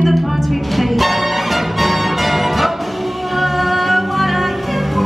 the parts we played. Oh, what a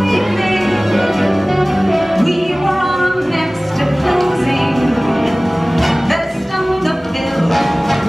we made. We were on. Best on the bill,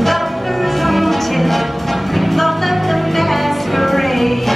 lovers on. Love at the masquerade.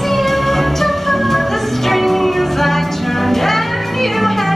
Seemed to the strings I turned and you had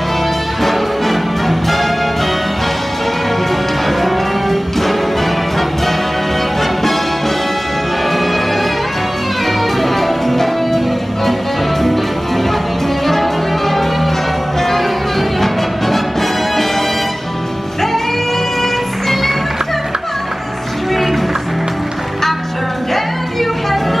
and you have